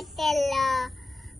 കാറ്റല്ല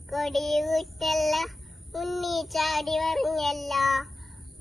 കൊടിയൂറ്റല്ല ഉണ്ണി ചാടി പറഞ്ഞല്ല.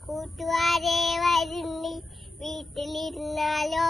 കൂട്ടുകാരെ വരുന്നി വീട്ടിലിരുന്നാലോ?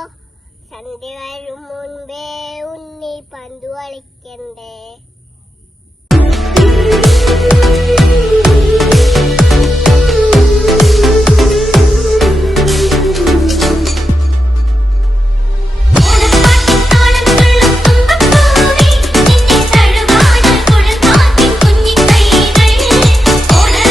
സന്ധ്യ വരും മുൻപേ ഉണ്ണി പന്തു കളിക്കണ്ടേ?